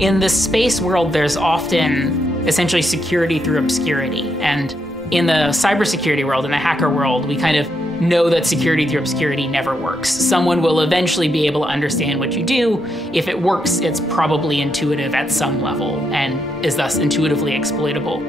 In the space world, there's often essentially security through obscurity. And in the cybersecurity world, in the hacker world, we kind of know that security through obscurity never works. Someone will eventually be able to understand what you do. If it works, it's probably intuitive at some level and is thus intuitively exploitable.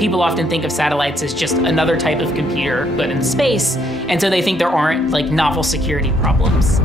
People often think of satellites as just another type of computer, but in space, and so they think there aren't like novel security problems.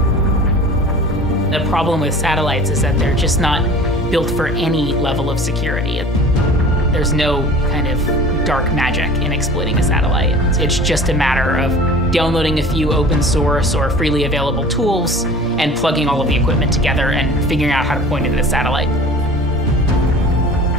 The problem with satellites is that they're just not built for any level of security. There's no kind of dark magic in exploiting a satellite. It's just a matter of downloading a few open source or freely available tools and plugging all of the equipment together and figuring out how to point it at a satellite.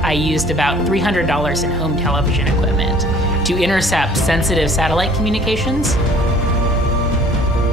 I used about $300 in home television equipment to intercept sensitive satellite communications.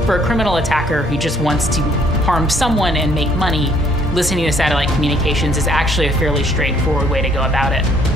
For a criminal attacker who just wants to harm someone and make money, listening to satellite communications is actually a fairly straightforward way to go about it.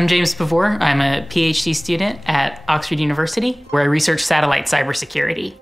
I'm James Pavur. I'm a PhD student at Oxford University, where I research satellite cybersecurity.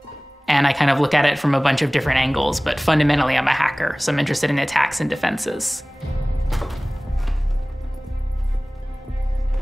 And I kind of look at it from a bunch of different angles, but fundamentally, I'm a hacker, so I'm interested in attacks and defenses.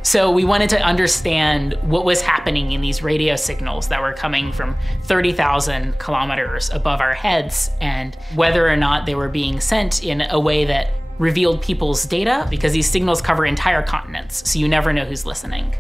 So we wanted to understand what was happening in these radio signals that were coming from 30,000 kilometers above our heads and whether or not they were being sent in a way that revealed people's data because these signals cover entire continents, so you never know who's listening.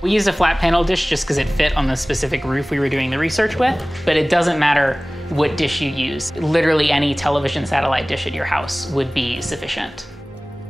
We used a flat panel dish just because it fit on the specific roof we were doing the research with, but it doesn't matter what dish you use. Literally any television satellite dish at your house would be sufficient.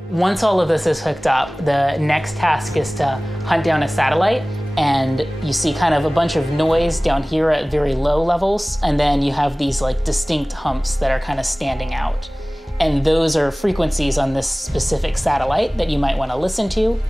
Once all of this is hooked up, the next task is to hunt down a satellite and you see kind of a bunch of noise down here at very low levels, and then you have these like distinct humps that are kind of standing out. And those are frequencies on this specific satellite that you might want to listen to.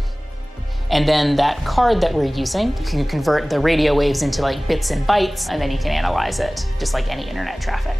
And then that card that we're using can convert the radio waves into like bits and bytes, and then you can analyze it, just like any internet traffic.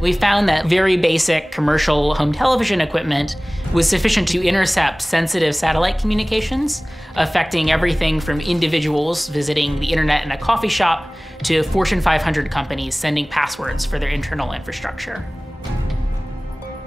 We found that very basic commercial home television equipment was sufficient to intercept sensitive satellite communications, affecting everything from individuals visiting the internet in a coffee shop to Fortune 500 companies sending passwords for their internal infrastructure.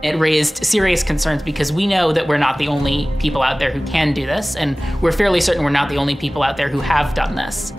It raised serious concerns because we know that we're not the only people out there who can do this, and we're fairly certain we're not the only people out there who have done this.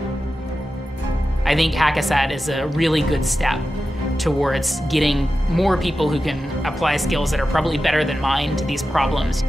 I think Hack-A-Sat is a really good step towards getting more people who can apply skills that are probably better than mine to these problems.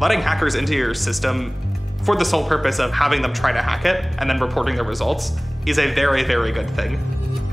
Letting hackers into your system for the sole purpose of having them try to hack it and then reporting the results is a very, very good thing.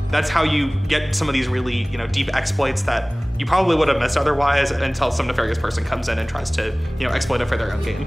That's how you get some of these really, you know, deep exploits that you probably would have missed otherwise until some nefarious person comes in and tries to, you know, exploit it for their own gain.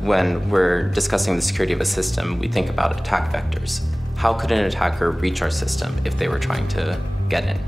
When we're discussing the security of a system, we think about attack vectors. How could an attacker reach our system if they were trying to get in?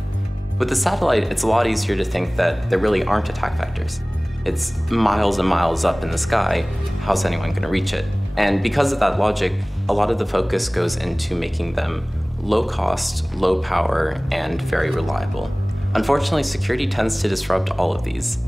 With the satellite, it's a lot easier to think that there really aren't attack vectors. It's miles and miles up in the sky. How's anyone going to reach it? And because of that logic, a lot of the focus goes into making them low cost, low power, and very reliable. Unfortunately, security tends to disrupt all of these.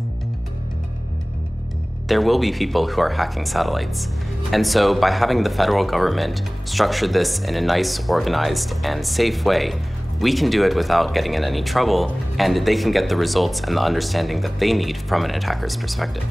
There will be people who are hacking satellites. And so by having the federal government structure this in a nice, organized, and safe way, we can do it without getting in any trouble, and they can get the results and the understanding that they need from an attacker's perspective.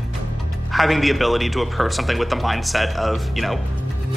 Having the ability to approach something with the mindset of, you know,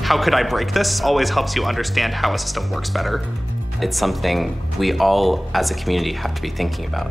how could I break this always helps you understand how a system works better. It's something we all as a community have to be thinking about.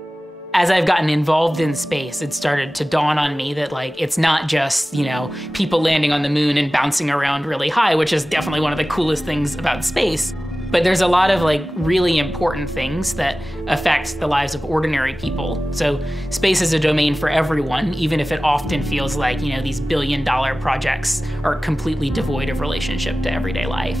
As I've gotten involved in space, it started to dawn on me that like it's not just, you know, people landing on the moon and bouncing around really high, which is definitely one of the coolest things about space. But there's a lot of like really important things that affect the lives of ordinary people. So space is a domain for everyone, even if it often feels like, you know, these billion dollar projects are completely devoid of relationship to everyday life.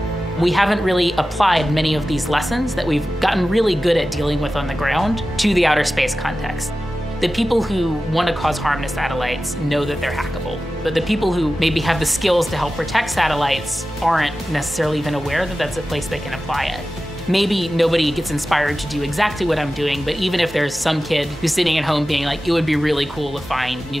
We haven't really applied many of these lessons that we've gotten really good at dealing with on the ground to the outer space context. The people who want to cause harm to satellites know that they're hackable, but the people who maybe have the skills to help protect satellites aren't necessarily even aware that that's a place they can apply it. Maybe nobody gets inspired to do exactly what I'm doing, but even if there's some kid who's sitting at home being like, it would be really cool to find new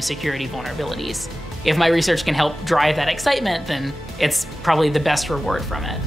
security vulnerabilities. If my research can help drive that excitement, then it's probably the best reward from it.